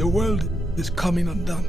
The world is coming undone.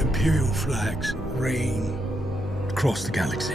Imperial flags reign across the galaxy.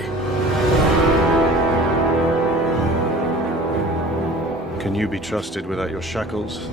Can you be trusted without your shackles?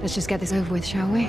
Let's just get this over with, shall we?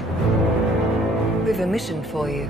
We've a mission for you.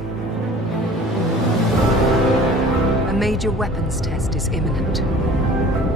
A major weapons test is imminent.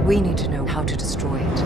We need to know how to destroy it.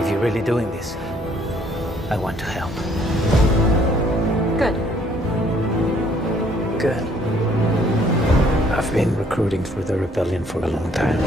If you're really doing this, I want to help. Good. Good. I've been recruiting for the rebellion for a long time.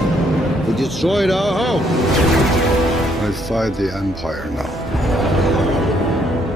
We destroyed our home. I fight the Empire now.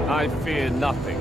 I fear nothing.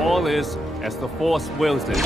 All is as the Force wills it.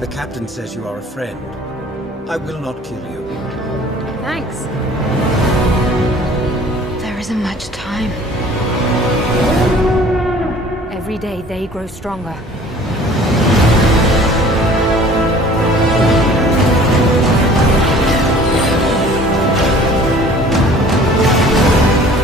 The captain says you are a friend. I will not kill you. Thanks. There isn't much time. Every day they grow stronger.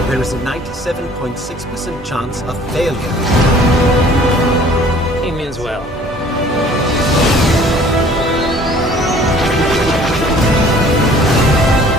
There is a 97.6% chance of failure. He means well.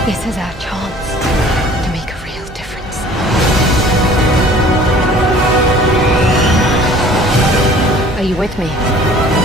This is our Are you with me?